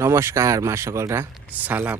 নমস্কার, মা সকলরা। সালাম।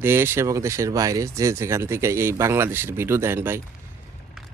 দেশ এবং দেশের বাইরে যে যেখান থেকে এই বাংলাদেশের ভিডিও দেন ভাই,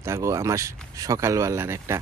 তাগো আমার সকালবেলার একটা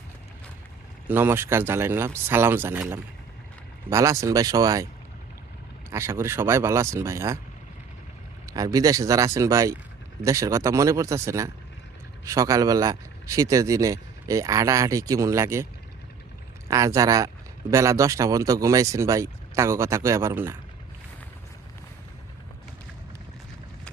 নমস্কার জানাইলাম, সালাম জানাইলাম। ভালো আছেন ভাই সবাই? আশা করি সবাই ভালো আছেন ভাই হ্যাঁ? আর বিদেশে যারা আছেন ভাই দেশের কথা মনে পড়তেছে না। সকালবেলা শীতের দিনে এই আড়াআড়ি কেমন লাগে। আর যারা বেলা দশটা পর্যন্ত ঘুমাইছেন ভাই তাকে কথা কয়ে পারব না।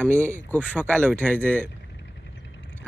আমি খুব সকালে উঠাই যে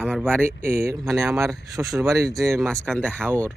আমার বাড়ি এর মানে আমার শ্বশুর বাড়ির যে মাঝখান দিয়ে হাওর,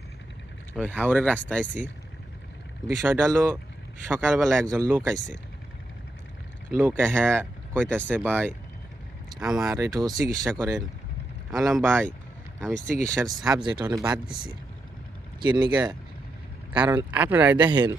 ওই হাওরের রাস্তা আইছি। বিষয়টা হলো সকালবেলা একজন লোক আইছে। লোক হ্যাঁ কইতাছে, ভাই, আমার একটু চিকিৎসা করেন। বললাম ভাই, আমি চিকিৎসার সাবজেক্ট অনেক বাদ দিছি। কি নিকে কারণ আপনারাই দেখেন,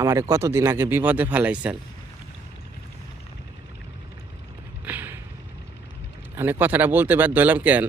আমারে কতদিন আগে বিপদে ফেলাইছেন। মানে কথাটা বলতে বাধ্য হলাম কেন?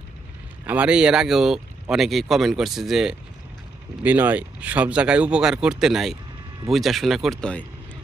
আমার এর আগেও অনেকেই কমেন্ট করছে যে, বিনয়, সব জায়গায় উপকার করতে নাই। বুঝা শোনা করতে হয়।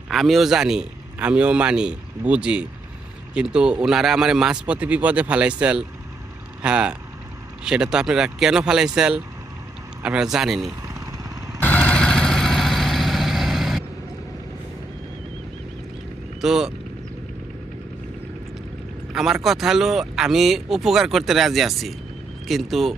আমিও জানি, আমিও মানি, বুঝি। কিন্তু ওনারা আমার মাঝপথে বিপদে ফেলাইছেন হ্যাঁ সেটা তো আপনারা কেন ফেলাইছেন আপনারা জানেনই। তো আমার কথা হলো, আমি উপকার করতে রাজি আছি। কিন্তু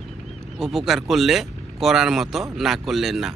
উপকার করলে, করার মতো না করলে না।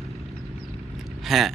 হ্যাঁ।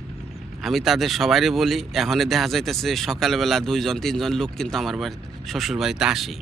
আমি তাদের সবারই বলি এখনে দেখা যাইতেছে সকালবেলা দুইজন, তিনজন লোক কিন্তু আমার বাড়ি, শ্বশুর বাড়িতে আসে।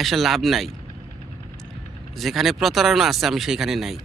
আসে লাভ নাই। যেখানে প্রতারণা আছে আমি সেইখানে নাই।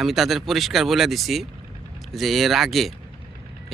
আমি তাদের পরিষ্কার বলে দিছি যে এর আগে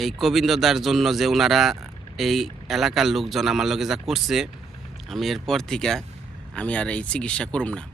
এই গোবিন্দদার জন্য যে ওনারা এই এলাকার লোকজন আমার লগে যা করছে, আমি এরপর থেকে আমি আর এই চিকিৎসা করুম না।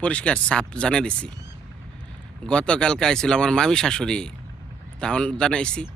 পরিষ্কার সাপ জানিয়ে দিছি। গতকালকে আইছিল আমার মামি শাশুড়ি। তাও জানাইছি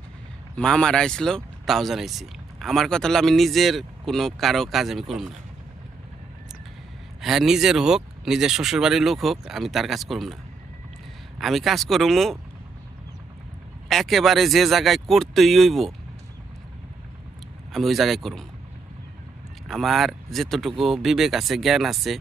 মা মারা আইছিল, তাও জানাইছি। আমার কথা হলো, আমি নিজের কোনো কারও কাজ আমি করুম না। হ্যাঁ নিজের হোক, নিজের শ্বশুরবাড়ির লোক হোক, আমি তার কাজ করুম না। আমি কাজ করুমু, একেবারে যে জায়গায় করতেই হইব, আমি ওই জায়গায় করুম। আমার যতটুকু বিবেক আছে, জ্ঞান আছে,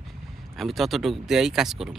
আমি ততটুকু দিয়েই কাজ করুম।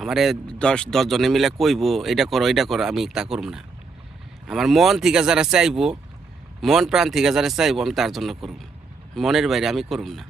আমারে দশ দশজনে মিলে কইব এটা করো এটা করো, আমি তা করুম না। আমার মন থেকে যারা চাইব, মন প্রাণ থেকে যারা চাইব, আমি তার জন্য করব মনের বাইরে আমি করুম না।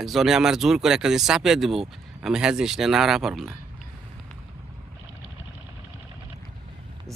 একজনে আমার জোর করে একটা জিনিস চাপিয়ে দিব, আমি হ্যাঁ জিনিসটা না আরা পারুম না।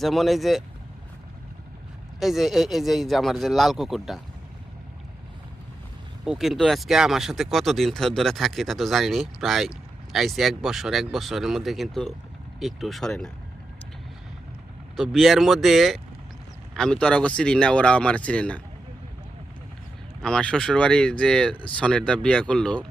যেমন এই যে এই যে এই যে এই যে আমার যে লাল কুকুরটা, ও কিন্তু আজকে আমার সাথে কতদিন ধরে থাকে তা তো জানিনি, প্রায় আইসি এক বছর, এক বছরের মধ্যে কিন্তু একটু সরে না। তো বিয়ের মধ্যে আমি তো আরও চিনি না ওরা আমার চিনি না। আমার শ্বশুরবাড়ির যে সনের দা বিয়ে করল,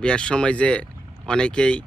বিয়ার সময় যে অনেকেই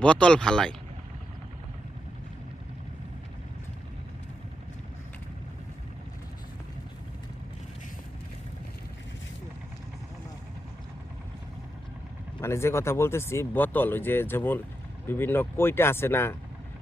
বোতল ফালায়। মানে যে কথা বলতেছি, বোতল, ওই যে যেমন বিভিন্ন কইটা আছে না,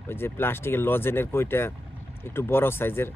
ওই যে প্লাস্টিকের লজেনের কইটা, একটু বড় সাইজের,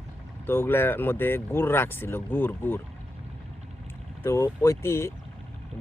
তো ওগুলার মধ্যে গুড় রাখছিল, গুড় গুড়। তো ওইটি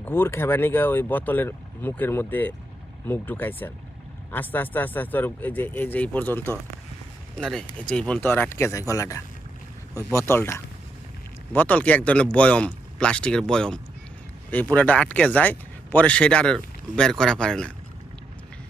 গুড় খাবার নিগা ওই বোতলের মুখের মধ্যে মুখ ঢুকাইছেন। আস্তে আস্তে আস্তে আস্তে এই যে এই যে, এই পর্যন্ত, না রে, এই যে, এই পর্যন্ত আর আটকে যায় গলাটা, ওই বোতলটা। বোতল কি এক ধরনের বয়ম, প্লাস্টিকের বয়ম, এই পুরাটা আটকে যায় পরে সেটা আর বের করা পারে না।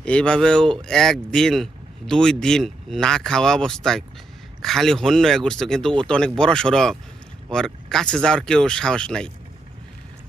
এইভাবেও একদিন, দুই দিন না খাওয়া অবস্থায় খালি হন্য এগুড়ছে কিন্তু ও তো অনেক বড় সড়ো, ওর কাছে যাওয়ার কেউ সাহস নাই।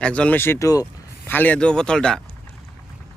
একজন মেশি একটু ফালিয়ে দেবো বোতলটা,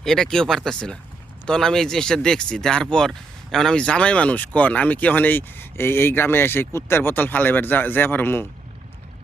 এটা কেউ পারতেছে না। তখন আমি এই জিনিসটা দেখছি দেখার পর এখন আমি জামাই মানুষ, কন, আমি কি এই, এই- এই গ্রামে এসে কুত্তার বোতল ফালাইবার যা যা পারমু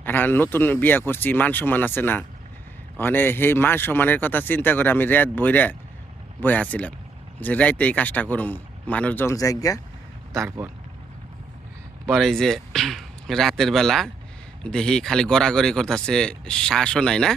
আর নতুন বিয়া করছি, মান সম্মান আছে না? মানে সেই মান সম্মানের কথা চিন্তা করে আমি রাত বইরা বই আছিলাম, যে রাইতে এই কাজটা করুম, মানুষজন জায়গা তারপর। পরে যে রাতের বেলা দেখি খালি গড়াগড়ি করতেছে, শ্বাসও নাই না?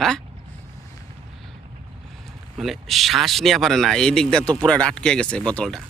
হ্যাঁ? মানে শ্বাস নিয়ে পারে না, এই দিক দিয়ে তো পুরো আটকে গেছে বোতলটা।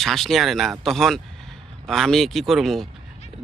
শ্বাস নিয়ে আরে না, তখন আমি কি করব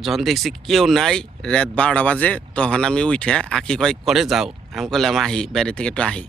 যখন দেখছি কেউ নাই, রাত বারোটা বাজে, তখন আমি উঠে আঁকি কয়েক করে যাও। আমি করলাম আহি বাইরে থেকে একটু আহি।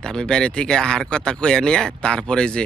তা আমি বাইরে থেকে আহার কথা কয়ে নিয়ে তারপরে যে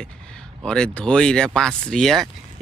ওরে ধই রে পাঁচ রিয়া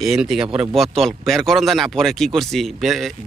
এন থেকে পরে বোতল বের করন না, পরে কি করছি?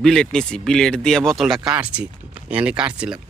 বিলেট নিছি, বিলেট দিয়ে বোতলটা কাটছি, এনে কাটছিলাম।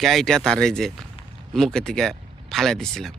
কেইটা তার এই যে মুখে থেকে ফালে দিছিলাম।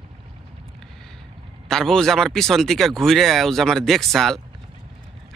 তারপর যে আমার পিছন থেকে ঘুরে ও যে আমার দেখছাল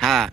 হ্যাঁ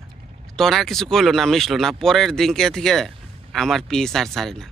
তখন আর কিছু কইলো না, মিশলো না। পরের দিনকে থেকে আমার পিস আর ছাড়ে না।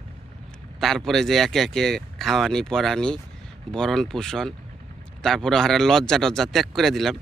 তারপরে যে একে একে খাওয়ানি পরানি বরণ পোষণ, তারপরে হারা লজ্জা টজ্জা ত্যাগ করে দিলাম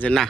যে না,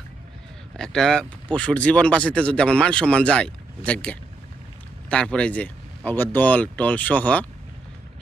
একটা পশুর জীবন বাঁচিতে যদি আমার মান সম্মান যায় যাজ্ঞা তারপরে যে অগ দল, টল সহ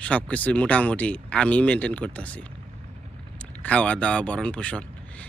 সব কিছুই মোটামুটি আমি মেনটেন করতেছি। খাওয়া দাওয়া বরণ পোষণ।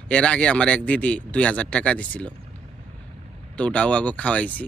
এর আগে আমার এক দিদি দুই হাজার টাকা দিছিল। তো ওটাও আগে খাওয়াইছি।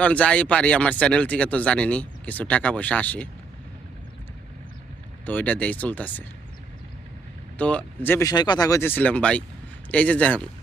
তখন যাই পারি, আমার চ্যানেল থেকে তো জানেনি, কিছু টাকা পয়সা আসে। তো ওইটা দেই, চলতেছে। তো যে বিষয়ে কথা কইতেছিলাম ভাই, এই যে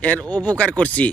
এর উপকার করছি।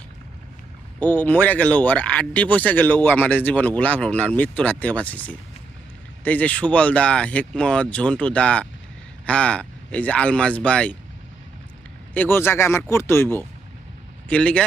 ও মরে গেলেও, আর আড্ডি পয়সা গেলেও আমার জীবনে ভুলা ভাব না, আর মৃত্যুর হাত থেকে বাঁচিয়েছি। তো এই যে সুবল দা, হেকমত, ঝন্টু দা হ্যাঁ এই যে আলমাজ ভাই, এগো জায়গায় আমার করতে হইব। কে লিগে?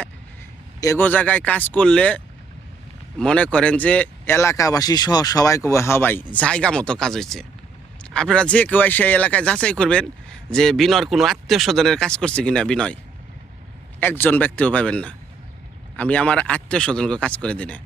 এগো জায়গায় কাজ করলে মনে করেন যে এলাকাবাসী সহ সবাই হবাই জায়গা মতো কাজ হয়েছে আপনারা যে কেউ সেই এলাকায় যাচাই করবেন যে বিনয়ের কোনো আত্মীয় স্বজনের কাজ করছে কিনা বিনয়, একজন ব্যক্তিও পাবেন না। আমি আমার আত্মীয় স্বজনকে কাজ করে দিনে।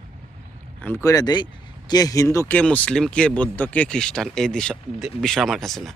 আমি করে দেই, কে হিন্দু, কে মুসলিম, কে বৌদ্ধ, কে খ্রিস্টান, এই বিষয় আমার কাছে না।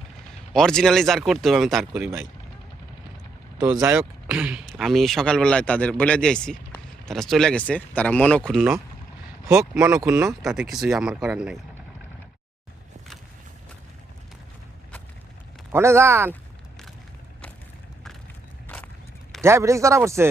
অরিজিনালি যার করতে হবে আমি তার করি ভাই। তো যাই হোক, আমি সকালবেলায় তাদের বলে দিয়েছি, তারা চলে গেছে, তারা মনক্ষুণ্ণ। হোক মনক্ষুণ্ণ তাতে কিছুই আমার করার নাই। কনে যান। ডায়াবেটিস ধরা পড়ছে।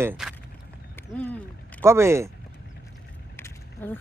কবে?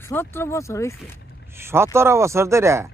সতেরো বছর হয়েছে সতেরো বছর ধরে? হ্যাঁ।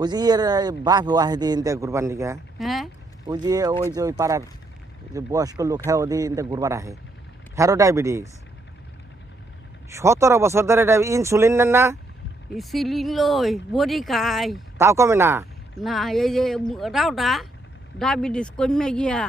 ওই যে এর বাপ ওয়াহে দিন তে ঘুরবার নিকা। হ্যাঁ। ওই যে ওই যে ওই পাড়ার যে বয়স্ক লোক হ্যাঁ ওদিন তে ঘুরবার আহে। হ্যারো ডায়াবেটিস। সতেরো বছর ধরে ইনসুলিন নেন না? সিলিন লই বড়ি খাই। তাও কমে না? না এই যে রাওটা ডায়াবেটিস কমে গিয়া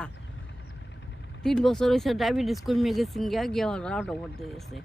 তিন বছর হয়েছে ডায়াবেটিস কমে গেছে গিয়া গিয়া রাওটা বলতে গেছে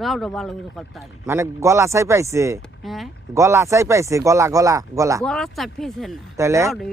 রাওটা ভালো করে করতে মানে গলা চাই পাইছে? হ্যাঁ। গলা চাই পাইছে? গলা গলা গলা। গলার চাপ পেয়েছে না। করতে।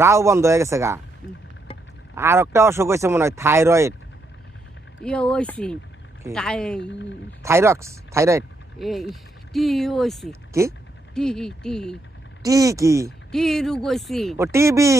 রাও বন্ধ হয়ে গেছে গা। আর একটা অসুখ হয়েছে মনে হয় থাইরয়েড। ইয়ে হয়েছি থাইরক্স থাইরয়েড টি হয়েছি কি? টি টি। টি কি? টি রোগ হয়েছি ও টিবি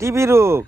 টিবি রোগ?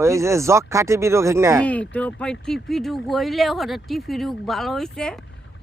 ওই যে যক্ষা টিবি রোগ হেক না তো পাই টিপি রোগ হইলে ওরা টিপি রোগ ভালো হয়েছে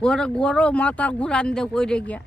ওরা গরো মাথা ঘুরান দে কইরে গিয়া।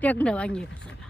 ট্যাংটা ভাঙিয়ে গেছে গা।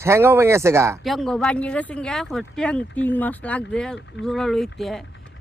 ঠ্যাঙ্গাও ভেঙে গেছে গা? ট্যাঙ্গো ভাঙিয়ে গেছে গিয়া ওর ট্যাং তিন মাস লাগবে জোড়া লইতে।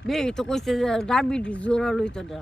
বেই তো কইছে যে ডাবিডি জোড়া লইতে না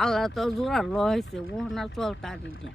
আল্লাহ তো জোড়া লইছে মোহনা চল তারি না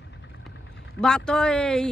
ভাত এই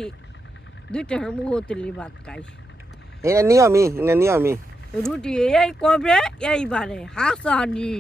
দুইটা বহুতলি ভাত খাই। এটা নিয়মই এটা নিয়মই রুটি এই কবে? এইবারে হাসানি।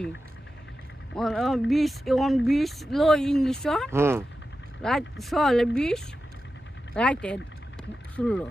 বিশ অন বিশ লো ইংলিশ। রাত সকালে বিশ রাতে ষোলো।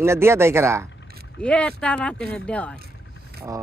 ইনা দিয়া দেয় কারা? এ তারাতে দেওয়া ও।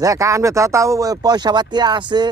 যে কামড়ে তা তাও পয়সা পাতি আছে।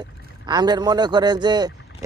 আমাদের মনে করেন যে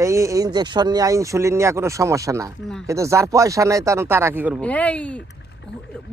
এই ইনজেকশন নিয়ে ইনসুলিন নিয়ে কোনো সমস্যা না। কিন্তু যার পয়সা নাই তার তারা কি করব? এই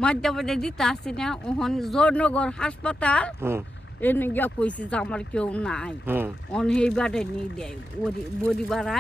মধ্যে মধ্যে দিতে আসছি না ওখান জোরনগর হাসপাতাল। এনে গিয়া কইছি যে আমার কেউ নাই। অন এইবারে নিয়ে দেয় বড়ি বড়ি বাড়া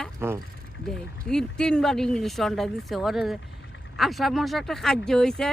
দেয়। তিন তিনবার ইংলিশ অন্ডা দিছে। ওরা আষা মাস একটা কার্য হয়েছে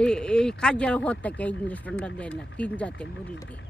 এই এই কাজের উপর থেকে ইঞ্জেকশনটা দেয় না তিন জাতে বুড়ি দিয়ে।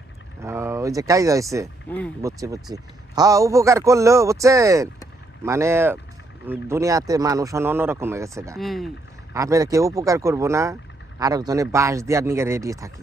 ওই যে কাজ হয়েছে বুঝছি বুঝছি। হ্যাঁ উপকার করল বুঝছেন? মানে দুনিয়াতে মানুষ অন্যরকম হয়ে গেছে গা। আপনারা কেউ উপকার করব না আরেকজনে বাস দেওয়ার নিয়ে রেডি থাকে।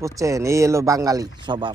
বুঝছেন? এই এলো বাঙালি স্বভাব।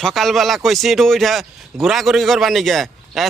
সকালবেলা কইছি এটা ওইটা ঘোরাঘুরি করবা নিকা?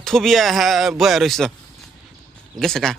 থুবিয়া হ্যাঁ বয়া রইছ গেছে কা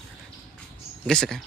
গেছে কা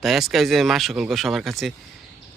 তাই আজকে যে মা সকলকে সবার কাছে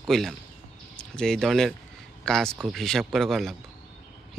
কইলাম যে এই ধরনের কাজ খুব হিসাব করে করা লাগবে।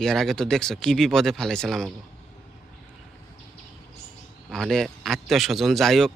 ইয়ার আগে তো দেখছ কি বিপদে ফালাইছিলাম আমাকে মানে আত্মীয় স্বজন যাই হোক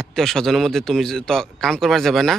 আত্মীয় স্বজনের মধ্যে তুমি তো কাম করবার যাবে না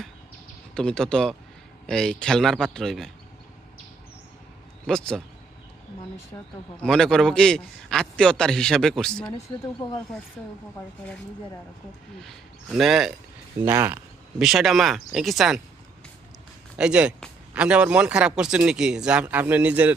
তুমি তো তো এই খেলনার পাত্র হইবে। বুঝছ? মনে করব কি আত্মীয়তার হিসাবে করছে। করে মানে না বিষয়টা মা এই কি চান? এই যে আপনি আবার মন খারাপ করছেন নাকি? যে আপনি নিজের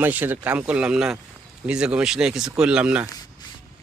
মানুষের কাম করলাম না নিজে গো মেশিনে কিছু করলাম না।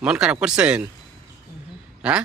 মন খারাপ করছেন? হ্যাঁ?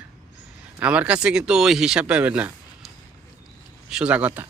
আমার কাছে কিন্তু ওই হিসাব পাবেন না। সোজা কথা।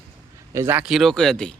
এই যে আখিরও কয়ে দিই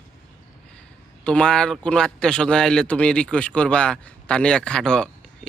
তোমার কোনো আত্মীয় স্বজন আইলে তুমি রিকোয়েস্ট করবা তা নিয়ে খাটো।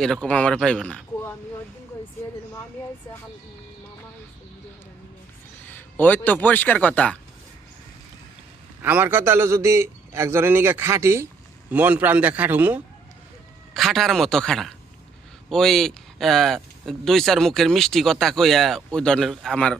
এরকম আমার পাইবে না। ওই তো পরিষ্কার কথা। আমার কথা হলো যদি একজনের নিকে খাটি মন প্রাণ দিয়ে খাটুমু খাটার মতো খাটা। ওই দুই চার মুখের মিষ্টি কথা কইয়া ওই ধরনের আমার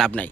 লাভ নাই।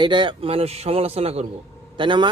এটা মানুষ সমালোচনা করব। তাই না মা?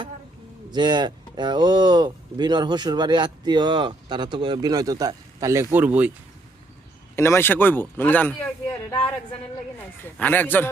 যে ও বিনর হসুর বাড়ি আত্মীয় তারা তো বিনয় তো তাহলে করবই। এনে মাইসা কইব তুমি জান? আর? একজন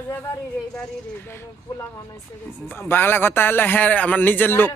বাংলা কথা হলে হ্যাঁ আমার নিজের লোক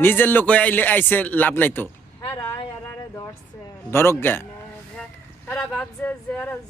নিজের লোক আইলে আইসে লাভ নাই তো। হ্যাঁ ধরক গা।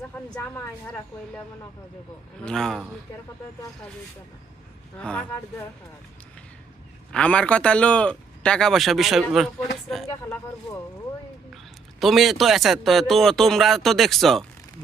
যখন জামাই হারা কইলে মনে হ্যাঁ। কথা আমার কথা হলো টাকা পয়সা বিষয় তুমি তো আচ্ছা তো- তোমরা তো দেখছ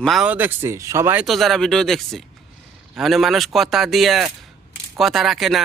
মাও দেখছে সবাই তো যারা ভিডিও দেখছে। মানে মানুষ কথা দিয়ে কথা রাখে না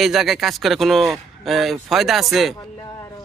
এই জায়গায় কাজ করে কোনো ফয়দা আছে। আরও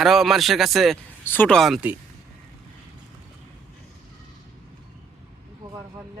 আরও মানুষের কাছে ছোট আনতি।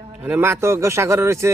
হয় মানে মা তো গোসা করে রয়েছে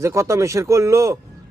যে কত মেসের করল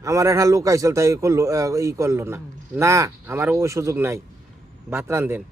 আমার একটা লোক আইসল তাই করল ই করল না। না আমার ওই সুযোগ নাই। ভাত রান দেন।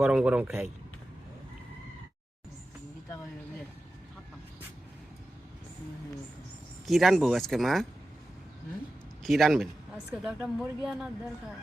গরম গরম খাই। কি রানবো আজকে মা? কি রানবেন? আজকে একটা মুরগি আনার দরকার।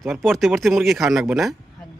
তোমার পড়তে পড়তে মুরগি খাওয়া লাগবে না?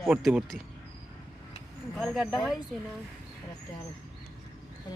পড়তে পড়তে। হয়েছে না ভালো লাগছে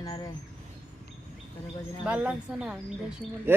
না দেশি মুরগি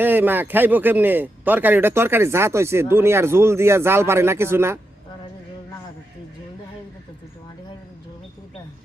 এই মা, খাইবো কেমনে? তরকারি, ওটা তরকারি জাত হয়েছে দুনিয়ার ঝোল দিয়া জাল পারে না কিছু না।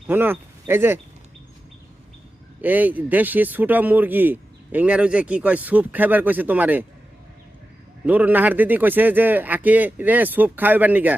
শোনো, এই যে, এই দেশি ছোট মুরগি, এগনার ওই যে কি কয়, স্যুপ খাইবার কইছে তোমারে। নুর নাহার দিদি কইছে যে, আকে রে, স্যুপ খাইবার নিগা।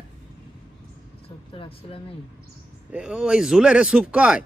ওই ঝুলেরে স্যুপ কয়?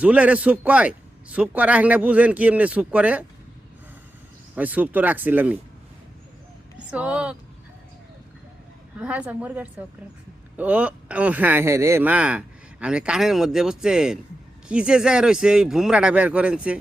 ঝুলেরে স্যুপ কয়? স্যুপ করা হেংনা বুঝেন কি এমনি স্যুপ করে? ওই স্যুপ তো রাখছিলামই চোখ। ভাষা মুরগার চোখ রাখছি। ও হ্যাঁ হ্যাঁ রে মা আপনি কানের মধ্যে বুঝছেন? কি যে যায় রয়েছে ওই ভুমরাটা বের করেছে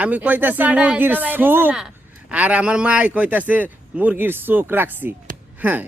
আমি কইতাছি মুরগির স্যুপ আর আমার মাই কইতাছে মুরগির চোখ রাখছি। হ্যাঁ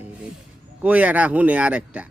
কই একটা হুনে আর একটা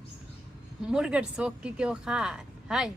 মুরগের চোখ কি কেউ খায়? হাই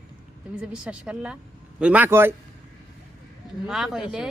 তুমি যে বিশ্বাস করলা? ওই মা কয়? মা কইলে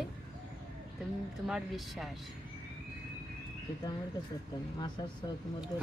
তুমি তোমার বিশ্বাস।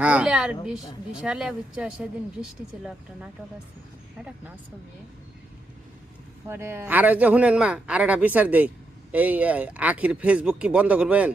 হ্যাঁ। বলে আর বিশালে বুঝছ সেদিন বৃষ্টি ছিল একটা নাটক আছে। নাটক না ছবি আর যে শুনেন মা আর একটা বিচার দেই। এই আখির ফেসবুক কি বন্ধ করবেন?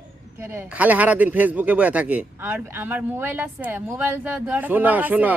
খালি দিন ফেসবুকে বয়ে থাকে। আর আমার মোবাইল আছে মোবাইল তো ধরে শোনো শোনো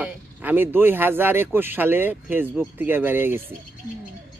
আমি দুই হাজার একুশ সালে ফেসবুক থেকে বেরিয়ে গেছি।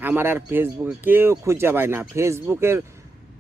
আমার আর ফেসবুকে কেউ খুঁজে পায় না। ফেসবুকের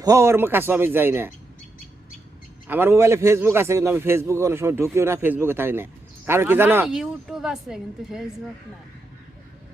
ফর্ম কাছে আমি যাই না। আমার মোবাইলে ফেসবুক আছে কিন্তু আমি ফেসবুকে কোনো সময় ঢুকিও না ফেসবুকে থাকি না। কারণ কি জানো? ইউটিউব আছে কিন্তু ফেসবুক না।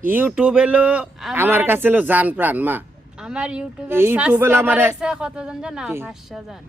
ইউটিউব এলো আমার কাছে এলো জান প্রাণ মা। আমার ইউটিউবে ইউটিউবে আমারে- কতজন জানো? কি? পাঁচশো জন।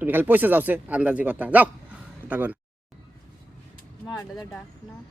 তুমি খালি পয়সা যাওছে আন্দাজি কথা। যাও তখন মা এটা ডাক না।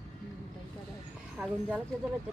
আগুন জ্বালাতে জ্বালাতে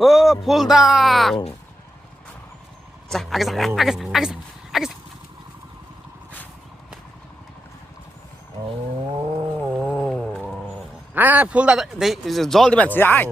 ও ফুলদা। যা আগে যা আগে যা, আগে যা, আগে যা। আয় ফুলদা জল দিবেন আয়।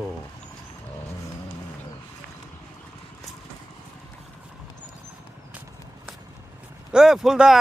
এ ফুলদা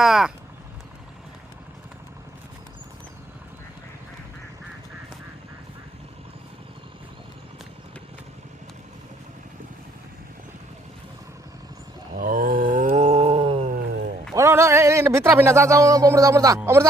ও নো নো এই ভিতরা ভিনা যা যা ওমর যা ওমর যা ওমর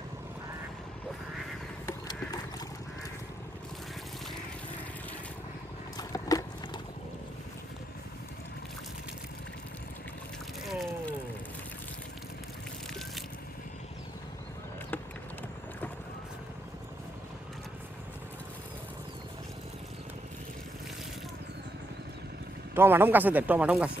যা যা টমাটম গাছে দে টমাটম গাছে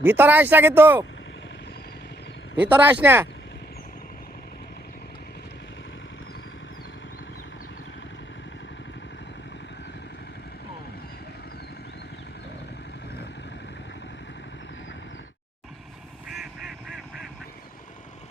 ভিতরে আস না কিন্তু ভিতরে আস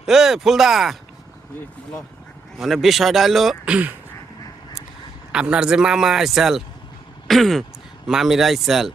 এ ফুলদা। মানে বিষয়টা হলো, আপনার যে মামা আইসাল, মামিরা আইসাল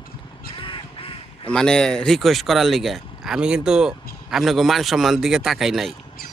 মানে রিকোয়েস্ট করার লিগে, আমি কিন্তু আপনাকে মান সম্মান দিকে তাকাই নাই।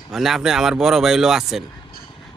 মানে আপনি আমার বড় ভাইলো আছেন,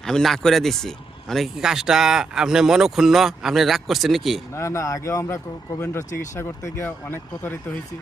আমি না করে দিছি। মানে কি কাজটা আপনি মনক্ষুণ্ণ? আপনি রাগ করছেন নাকি? না না, আগেও আমরা কো- চিকিৎসা করতে গিয়ে অনেক প্রতারিত হয়েছি।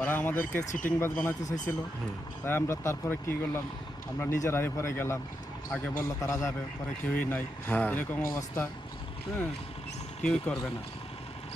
ওরা আমাদেরকে সিটিং বাস বানাতে চাইছিল। তাই আমরা তারপরে কি করলাম? আমরা নিজেরাই পরে গেলাম। আগে বলল তারা যাবে পরে কেউই নাই। হ্যাঁ। এরকম অবস্থা। হ্যাঁ কেউই করবে না।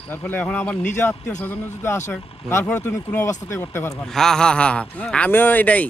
তার ফলে এখন আমার নিজে আত্মীয় স্বজন যদি আসে তারপরে তুমি কোনো অবস্থাতেই করতে পারবে না। হ্যাঁ হ্যাঁ। আমিও এটাই।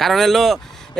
কারণ হলো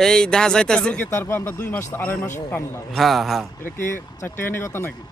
এই দেখা যাইতেছে রোগী তারপর আমরা দুই মাস আড়াই মাস টানলাম? হ্যাঁ হ্যাঁ। এটা কি চারটে কথা নাকি?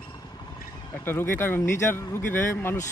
একটা রুগীটা নিজের রুগীরে মানুষ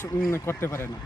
করতে পারে না।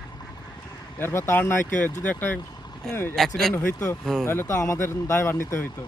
এরপর তার নাই কে যদি একটা অ্যাক্সিডেন্ট হইতো তাহলে তো আমাদের দায়ভার নিতে হইতো।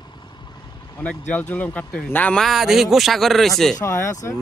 অনেক জেল জুলম কাটতে হইতো। না মা দেখি গুসা করে রয়েছে।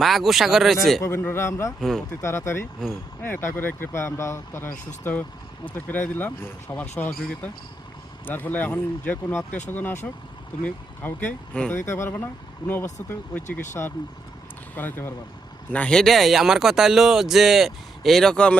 মা গুসা করে রয়েছে। কবীন্দ্ররা আমরা অতি তাড়াতাড়ি হ্যাঁ ঠাকুরের কৃপা আমরা তারা সুস্থ মতো ফিরাই দিলাম। সবার সহযোগিতা। যার ফলে এখন যে কোনো আত্মীয় স্বজন আসুক তুমি কাউকে দিতে পারবে না কোনো অবস্থাতে ওই চিকিৎসা করাইতে পারবে না। না হেডাই আমার কথা হলো যে এইরকম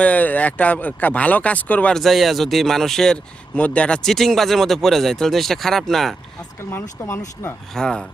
একটা ভালো কাজ করবার যাইয়া যদি মানুষের মধ্যে একটা চিটিং বাজের মধ্যে পড়ে যায় তাহলে জিনিসটা খারাপ না। আজকাল মানুষ তো মানুষ না। হ্যাঁ।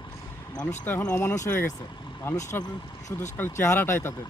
মানুষ তো এখন অমানুষ হয়ে গেছে। মানুষটা শুধু খালি চেহারাটাই তাদের।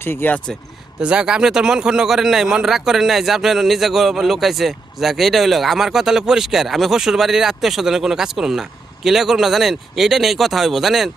ঠিকই আছে। তো যাক আপনি তোর মন খণ্ড করেন নাই মন রাগ করেন নাই যে আপনি নিজে লুকাইছে। যাক এইটা হইল আমার কথা হলো পরিষ্কার। আমি শ্বশুর বাড়ির আত্মীয় স্বজনের কোনো কাজ করুম না। কিলে করুম না জানেন? এইটা নিয়ে কথা হইব জানেন?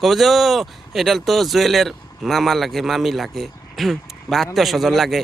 কব যে ও এটা তো জুয়েলের মামা লাগে মামি লাগে বা আত্মীয় স্বজন লাগে।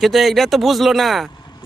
কিন্তু এটা তো বুঝলো না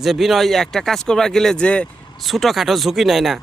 যে বিনয় একটা কাজ করবার গেলে যে ছোটোখাটো ঝুঁকি নেয় না।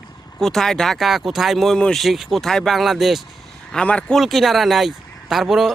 কোথায় ঢাকা কোথায় ময়মনসিংহ কোথায় বাংলাদেশ আমার কুল কিনারা নাই। তারপরও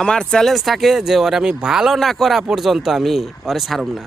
আমার চ্যালেঞ্জ থাকে যে ওর আমি ভালো না করা পর্যন্ত আমি ওরে ছাড়ুম না।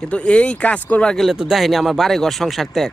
কিন্তু এই কাজ করবার গেলে তো দেখেনি আমার বাড়ি ঘর সংসার ত্যাগ।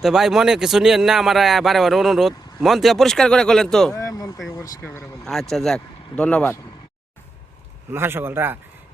তো ভাই মনে কিছু নিয়ে না আমার বারে বারে অনুরোধ। মন থেকে পরিষ্কার করে করলেন তো। হ্যাঁ, আচ্ছা যাক ধন্যবাদ। মা সকলরা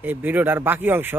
এই ভিডিওটার বাকি অংশ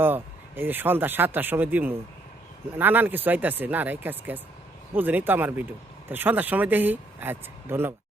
এই যে সন্ধ্যা সাতটার সময় দিমু। নানান কিছু আইতাছে। না রে ক্যাস ক্যাস বুঝিনি তো আমার ভিডিও। তাহলে সন্ধ্যার সময় দেখি। আচ্ছা ধন্যবাদ।